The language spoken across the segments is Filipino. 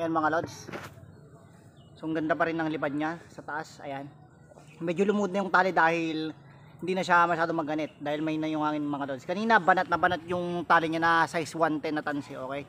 Yan mga lods. So ang ganda pa rin ng lipad niya sa taas. Ayan. Medyo lumud na yung tali dahil hindi na siya masyado magganit dahil may na yung hangin mga lods. Kanina banat na banat yung tali niya na size 110 na tansi, okay?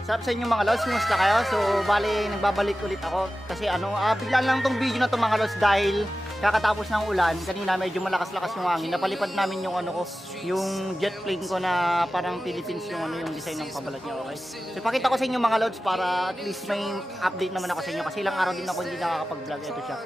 Sabi sa inyo mga lods, kumusta kayo? So, bali, nagbabalik ulit ako kasi ano, ah, bigla lang tong video na to mga lods dahil kakatapos ng ulan, kanina medyo malakas-lakas yung hangin. Napalipad namin yung ano ko, yung jet plane ko na parang Philippines yung ano yung design ng kabalat niya, okay? So, pakita ko sa inyo mga lods para at least may update naman ako sa inyo kasi ilang araw din ako hindi nakakapag-vlog. Ito siya.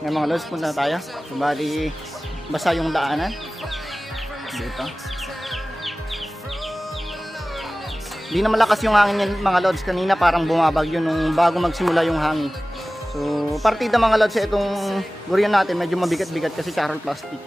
Ngayon mga lods, punta na tayo. So, bali, basa yung daanan. Dito. Hindi na malakas yung hangin yan mga lods kanina parang bumabagyo nung bago magsimula yung hangin. So partida mga lods itong gurian natin medyo mabigat-bigat kasi charol plastic.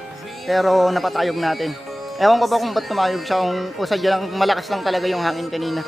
Pero napatayog natin. Ewan ko ba kung ba't tumayog siya kung o sadya lang malakas lang talaga yung hangin kanina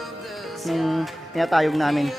nung pinatayog namin.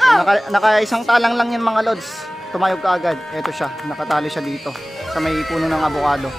Naka, naka isang talang lang yan mga lods. Tumayog ka agad. Ito siya. Nakatali siya dito sa may puno ng avocado.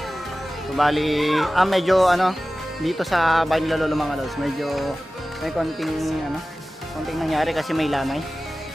So bali, ah medyo ano dito sa bahay nila lolo mga lods medyo may konting ano konting nangyari kasi may lamay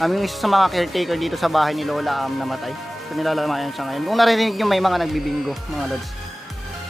kami yung isa sa mga caretaker dito sa bahay ni lola um, namatay so nilalamayan siya ngayon. Kung naririnig nyo may mga nagbibingo mga lods.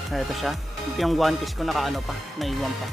Ito siya. Ito yung guantes ko nakaano pa. Naiwan pa.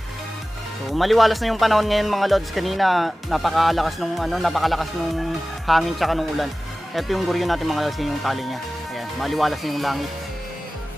So maliwalas na yung panahon ngayon mga lods. Kanina napakalakas nung ano napakalakas nung hangin tsaka nung ulan. Ito yung guryo natin mga lods. Yun yung tali niya. Ayan maliwalas na yung langit.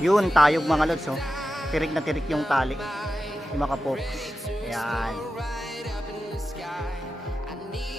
Yun tayog mga lods oh. Tirik na tirik yung tali. Hindi makapokus ayan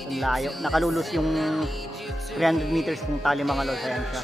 ang layo. Nakalulus yung 300 meters kung tali mga lods. Ayan siya.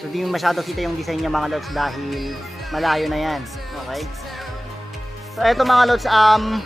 So di masyado kita yung design niya mga lods dahil malayo na yan. Okay? So eto mga lods um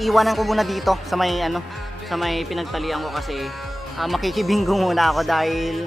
iwanan ko muna dito sa may ano sa may pinagtalian ko kasi ah, makikibingo muna ako dahil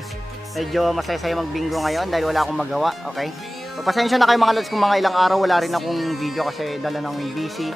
medyo masaya sayo magbingo ngayon dahil wala akong magawa. Okay? So, pasensya na kayo mga lods kung mga ilang araw wala rin akong video kasi dala ng busy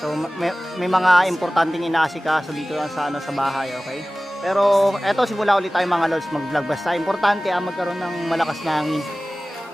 So may, may mga importanteng inaasikaso dito lang sa ano sa bahay, okay? Pero eto simula ulit tayo mga lods mag-vlog basta importante ah, magkaroon ng malakas na hangin.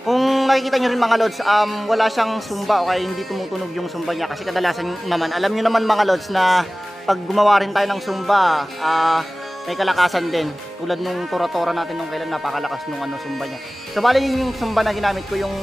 Kung nakikita nyo rin mga lods, um, wala siyang sumba okay, hindi tumutunog yung sumba niya kasi kadalasan naman, alam nyo naman mga lods na pag gumawa rin tayo ng sumba, ah, may kalakasan din. Tulad nung tora-tora natin nung kailan napakalakas nung ano sumba niya. So bali yun yung sumba na ginamit ko yung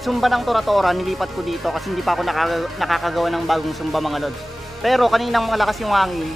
sumba ng Tora-Tora, nilipat ko dito kasi hindi pa ako nakaka- nakakagawa ng bagong sumba mga lods. Pero kaninang malakas yung hangin,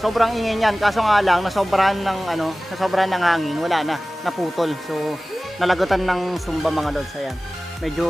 sobrang ingay niyan. Kaso nga lang, nasobrahan ng ano, nasobrahan ng hangin, wala na, naputol. So, nalagutan ng sumba mga lods, ayan. Medyo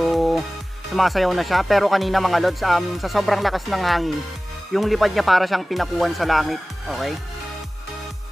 sumasayaw na siya, pero kanina mga lods, um, sa sobrang lakas ng hangin, yung lipad niya para siyang pinakuan sa langit, okay?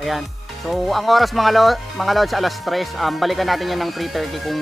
Ayan. So, ang oras mga, lo mga lods, alas 3, um, balikan natin yan ng 3.30 kung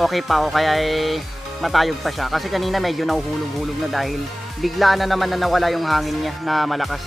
okay pa ako kaya eh, matayog pa siya. Kasi kanina medyo nahuhulog-hulog na dahil bigla na naman na nawala yung hangin niya na malakas.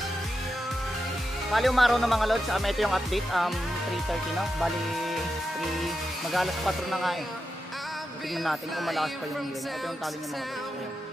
Bali umaraw na mga lods. Um, ito yung update. Um, 3.30 na bali 3 mag-alas 4 na nga eh. Tingnan natin kung malakas pa yung hangin. Ito yung tali niya mga lods. Ayan.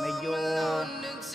Medyo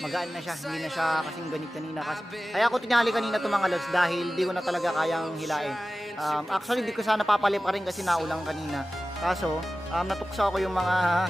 magaan na siya hindi na siya kasing ganit kanina kasi, kaya ako tinali kanina to mga lods dahil di ko na talaga kayang hilain. Um, actually di ko sana papalip pa rin kasi naulang kanina. Kaso um, natuksa ko yung mga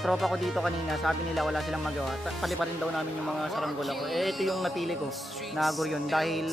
tropa ko dito kanina. Sabi nila wala silang magawa. Ta- paliparin daw namin yung mga saranggola ko eh ito yung napili ko na guryon dahil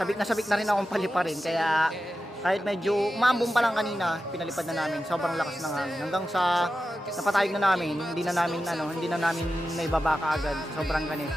sabik na sabik na rin akong paliparin kaya kahit medyo maambong pa lang kanina, pinalipad na namin. Sobrang lakas ng hangin. Hanggang sa napatayog na namin, hindi na namin ano, hindi na namin naibaba agad. Sobrang ganit.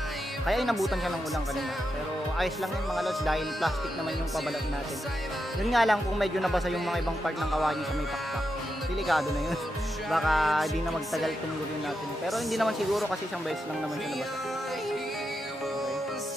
Kaya inabutan siya ng ulang kanina. Pero ayos lang yun mga lods dahil plastic naman yung pabalat natin. Yun nga lang kung medyo nabasa yung mga ibang part ng kawayan sa may pakpak. Delikado na yun. Baka di na magtagal tumuloy natin. Pero hindi naman siguro kasi isang beses lang naman siya nabasa. Okay.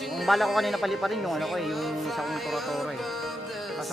Ang bala ko kanina paliparin yung ano ko eh, yung sa kong toro-toro eh.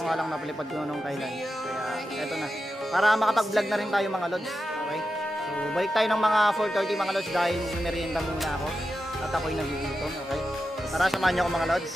Kaso nga lang napalipad ko nung kailan. Kaya eto na. Para makapag-vlog na rin tayo mga lods. Okay? So balik tayo ng mga 4.30 mga lods dahil merienda muna ako. At ako'y nagugutom. Okay? Tara samahan niyo ako mga lods.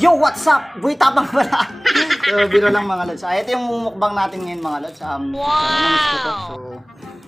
Yo, what's up? Buy tapang pala. so, biro lang mga lods. Ah, ito yung mumukbang natin ngayon mga lods. Um, wow! So.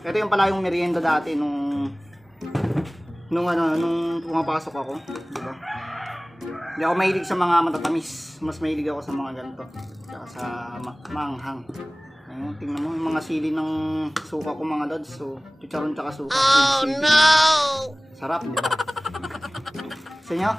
So, ito yung pala yung merienda dati nung nung ano, nung pumapasok ako, di ba? Hindi ako mahilig sa mga matatamis. Mas mahilig ako sa mga ganito. Tsaka sa ma- maanghang. Ayun, tingnan mo yung mga sili ng suka ko mga lods. So, chicharon tsaka suka. Oh no! Sarap, di ba? Gusto nyo?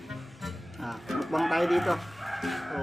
ah, mukbang tayo dito. So,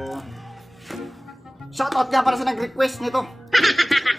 shoutout nga para sa nag-request nito.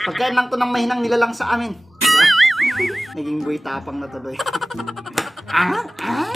Pagkain lang to ng mahinang nilalang sa amin. Naging buhay tapang na tuloy. ah? Ah?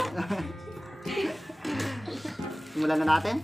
Simulan na natin.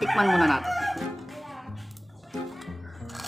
Tikman muna natin.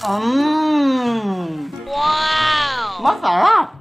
Mmm! Wow! Masarap!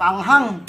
Manghang!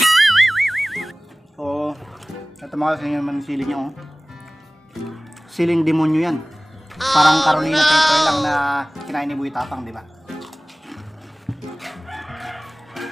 So, ito mga sa inyo naman yung sili niya, oh. Siling demonyo yan. Parang Carolina Pepper lang na kinain ni Buy Tapang, di ba?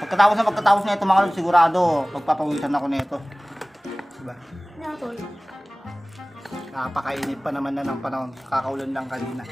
Pagkatapos na pagkatapos na ito mga lord, sigurado magpapawisan ako nito. Diba? Nakapakainit pa naman na ng panahon. Kakaulan lang kanina.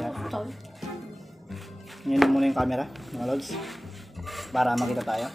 Yan. Yan muna yung camera, mga lords. Para makita tayo.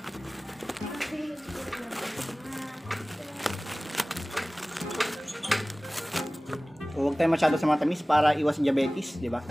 Huwag tayo masyado sa matamis para iwas diabetes, di ba?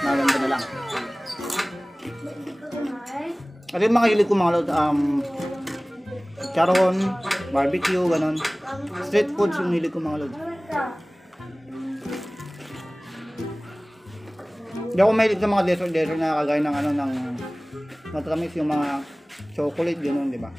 Maganda na lang. At yung mga hilig ko mga lord, um, charon, barbecue, ganon. Street foods yung hilig ko mga lord. Hindi ako mahilig sa mga dessert na kagaya ng ano ng matatamis yung mga chocolate ganon, di ba?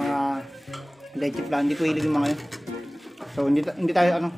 Mga leche flan, hindi ko hilig yung mga yun. So hindi hindi tayo ano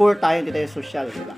poor tayo, hindi tayo social, di ba?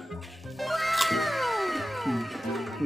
Hmm.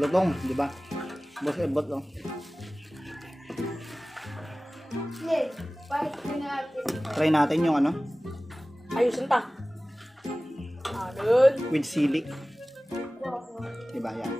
Lutong, di ba? Boss ebot lang. Hindi. Bakit natin? Try natin yung ano, Ayusin ta. Alun. with sili. Di ba? Yan.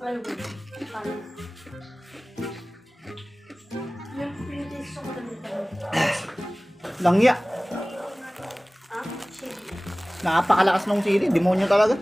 Ayun. Yung pinitis ko. Langya. Ah. Napakalakas ng sili. Demonyo talaga.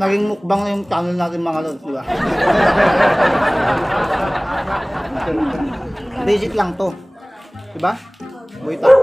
Naging mukbang na yung channel natin mga lods, di ba? Basic lang to. Di ba? Boy tapa.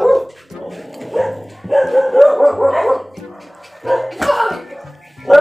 So,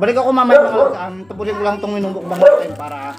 balik ako mamaya mga lods. Um, tapusin ko lang itong minumukbang natin para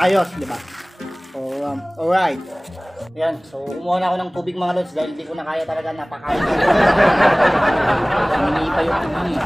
ayos, di ba? So, um, alright. Yan, so kumuha na ako ng tubig mga lods dahil hindi ko na kaya talaga napakain. Hindi pa yung tubig.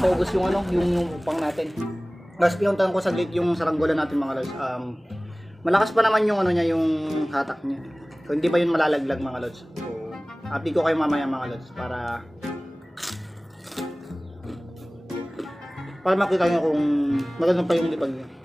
Focus yung ano, yung upang natin. Tapos pinuntahan ko saglit yung saranggola natin mga lods. Um, malakas pa naman yung ano niya, yung hatak niya. So hindi pa yun malalaglag mga lods. So, update ko kayo mamaya mga lods para para makita nyo kung maganda pa yung lipag niya.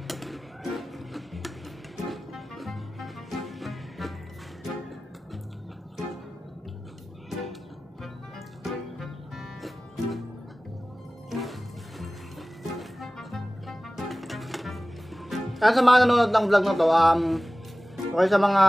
Kaya sa mga nanonood ng vlog na to, um, okay sa mga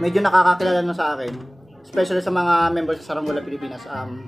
medyo nakakakilala na sa akin, especially sa mga members sa Saranggola Pilipinas, um,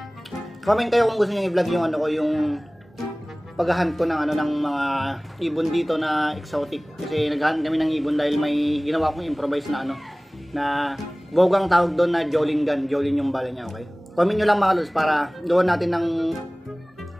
comment kayo kung gusto niyo i-vlog yung ano ko, yung paghahunt ko ng ano ng mga ibon dito na exotic kasi naghahunt kami ng ibon dahil may ginawa akong improvise na ano na bogang tawag doon na Jolin gun, Jolin yung bala niya, okay? Comment nyo lang mga lods para doon natin ng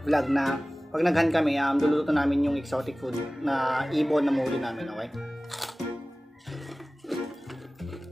vlog na pag naghan kami, um, luluto namin yung exotic food na ibon na muli namin, okay?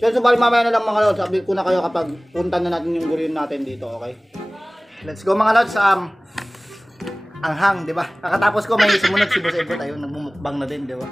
Kaya so, bali mamaya na lang mga lods, update ko na kayo kapag punta na natin yung gurion natin dito, okay? Let's go mga lods, um, anghang, di ba? Kakatapos ko may sumunod si Boss Ebot, ayun, nagmumukbang na din, di ba?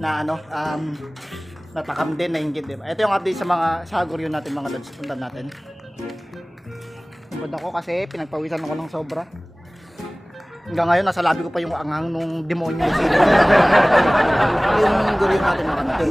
Na ano, um, natakam din, nainggit, di ba? Ito yung update sa mga, sa gurion natin mga lods, punta natin. Pagod ako kasi pinagpawisan ako ng sobra. Hanggang ngayon, nasa labi ko pa yung anghang nung demonyo Yung gurion natin mga lods.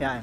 Yan.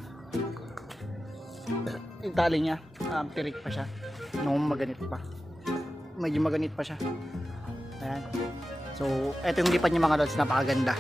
Yung tali niya, um, tirik pa siya. Nung maganit pa. Medyo maganit pa siya. Ayan. So, eto yung lipad niya mga lods, napakaganda.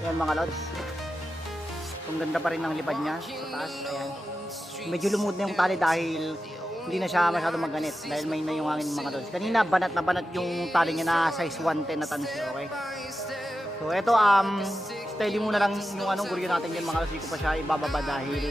Ayan mga lods. Ang ganda pa rin ng lipad niya sa taas. Ayan. Medyo lumud na yung tali dahil hindi na siya masyado magganit dahil may na yung hangin mga lods. Kanina banat na banat yung tali niya na size 110 na tons siya, okay? So ito um steady muna lang yung anong guryo natin yan mga lods, hindi ko pa siya ibababa dahil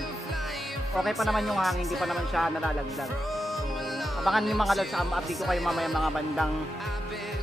okay pa naman yung hangin, hindi pa naman siya nalalaglag. So abangan niyo mga lods, um, update ko kayo mamaya mga bandang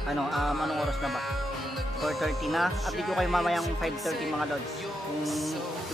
ano, um, anong oras na ba? 4.30 na. Update ko kayo mamayang 5.30 mga lods. Kung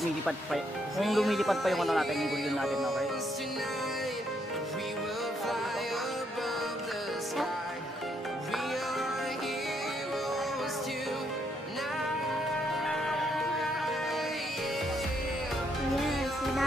lumilipad pa, kung lumilipad pa yung ano natin, yung gulyon natin, okay?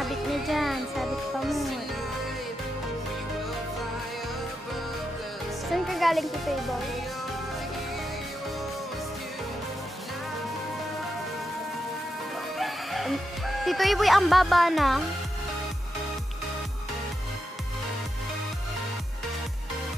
Sinabit niya dyan. Sabit pa mo. Saan ka galing Iboy? Ang- Tito Iboy, ang baba na.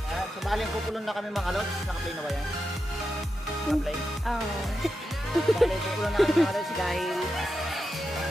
Ayan, so bali, pupulong na kami mga lods. Naka-play na ba yan? Naka-play? Oo. Bali, pupulong na kami mga lods dahil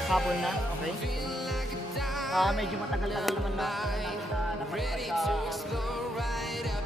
hapon na, okay? Ah, medyo matagal-tagal naman na na napalipas sa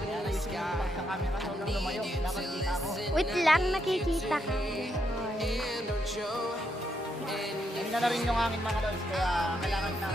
Ayan, ayusin ko yung sa camera. Sobrang lumayo. Dapat kita ako. Wait lang, nakikita ka. Hindi na na rin yung hangin mga lods. Kaya kailangan na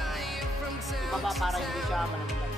ibaba para hindi siya malaglag.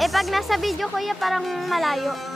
Eh, pag nasa video, kuya, parang malayo.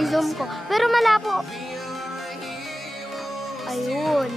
I-zoom ko. Pero malabo. Ayun.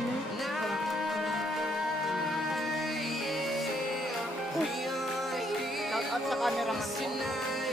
Shout out sa cameraman ko.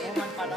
Roman pala.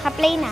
Naka-play na.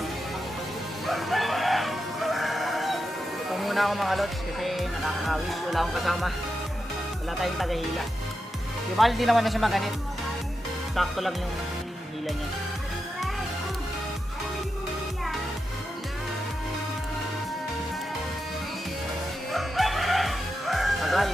Ito muna ako mga lods kasi nakakawis. Wala akong kasama. Wala tayong tagahila. Di ba hindi naman na siya maganit. Sakto lang yung hila niya. Tagal.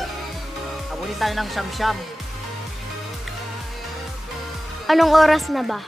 Abunin tayo ng siyam-siyam. Anong oras na ba?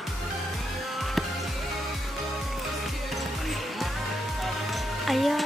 Ayaw.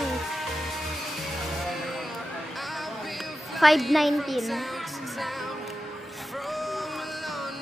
5.19.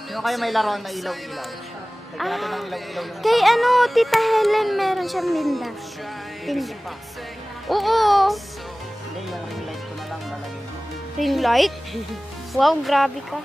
Yung kayo may laruan na ilaw-ilaw. Lagyan natin ng ilaw-ilaw yung Kay ano, Tita Helen, meron siyang linda. Linda. Oo. Hindi, yung ring light ko na lang lalagay mo. Ring light? Wow, grabe ka.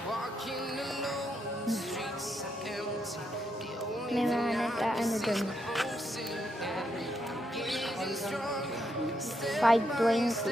May mga nag-ano dun. 520.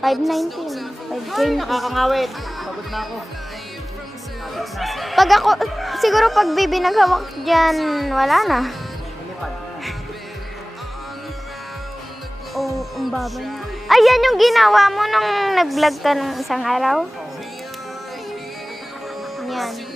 519. 520. Nakakangawit. Pagod na ako. Kapit na. Pag ako, siguro pag baby naghawak dyan, wala na. Lumipad. O, ang baba niya. Ayan yung ginawa mo nung nag-vlog ka nung isang araw? Yan.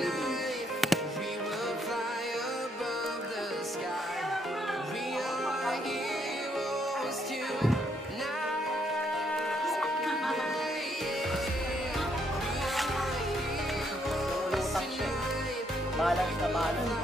Lulutang siya. eh. Balance na balance.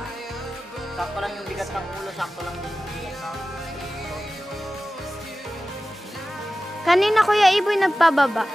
Sakto lang yung bigat ng ulo, sakto lang yung bigat ng... Kanina Kuya Iboy nagpababa.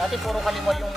Dati puro kaliwa yung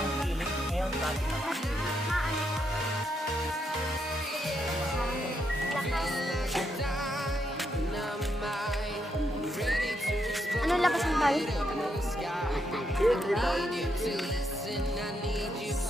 bal?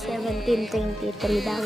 1723 daw.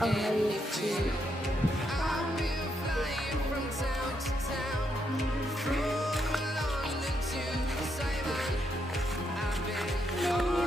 Ang.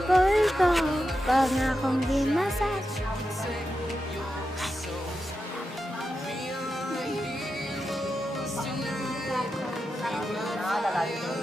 Boy ko, pangakong di masas.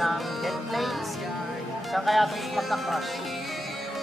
Ng jet plane. Saan kaya ito magka-crush?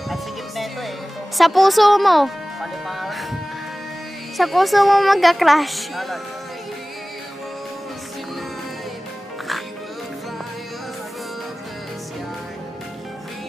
Ang sigip na ito eh. Ito, Sa puso mo. paliparan. Sa puso mo magka-crash. Lalag.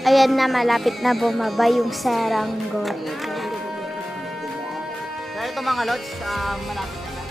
Ayan na, malapit na bumaba yung saranggot. Kaya ito mga lods, um, malapit na.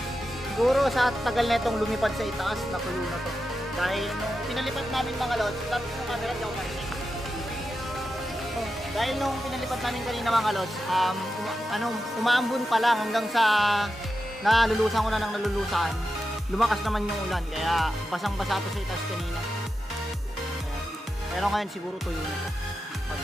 Siguro sa tagal na itong lumipad sa itaas, nakulo na to. Dahil nung pinalipat namin mga lods, lapit ng camera, di ako marinig. Oh, dahil nung pinalipat namin kanina mga lods, um, uma- ano, umaambon pa lang hanggang sa nalulusan ko na ng nalulusan. Lumakas naman yung ulan, kaya basang-basa to sa itaas kanina. Kaya, pero ngayon siguro tuyo na. Pag,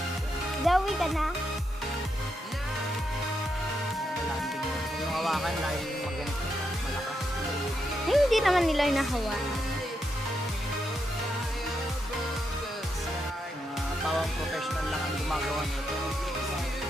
Dawi ka na? Yung hawakan dahil magganito, malakas. Ay, hindi naman nila nahawa. Mga tawang professional lang ang gumagawa nito.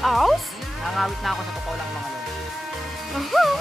Aus? Nangawit na ako sa tukaw lang mga lolo.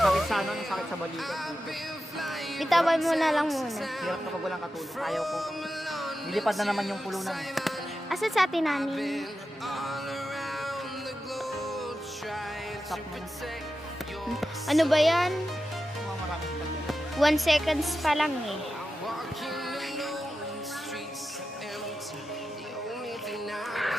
Sakit sa ano, sakit sa balikat dito. Bitawan mo na lang muna. Hirap kapag walang katulong. Ayaw ko. Nilipad na naman yung pulunan. Asa sa atin, nani? Stop mo na. Ano ba yan? One seconds pa lang eh.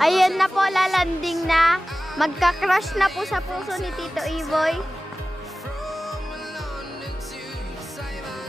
Ayan na po, lalanding na. Magka-crush na po sa puso ni Tito Iboy.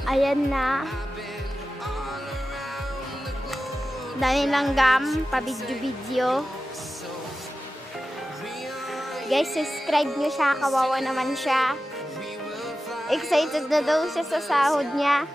Ayan na. Dami lang gam, pa-video-video. Guys, subscribe nyo siya. Kawawa naman siya. Excited na daw siya sa sahod niya.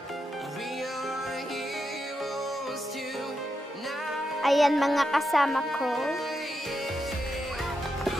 Ayan mga kasama ko.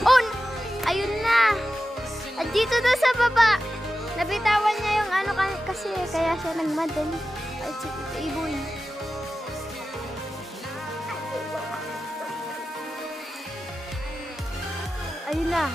Oh! Ayun na! At dito na sa baba. Nabitawan niya yung ano ka- kasi kaya siya nagmadali. Ay, si Tito Iboy. Ayun na.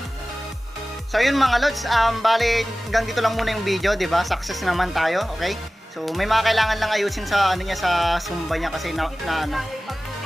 So yun mga lods, um, bali hanggang dito lang muna yung video, di ba? Success naman tayo, okay? So may mga kailangan lang ayusin sa ano niya sa Zumba niya kasi na, na ano,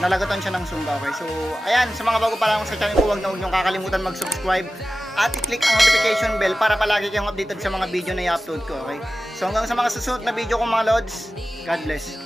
nalagatan siya ng okay? So ayan, sa mga bago pa lang sa channel ko, huwag na huwag niyong kakalimutan mag-subscribe at i-click ang notification bell para palagi kayong updated sa mga video na i-upload ko, okay? So hanggang sa mga susunod na video ko mga lods, God bless.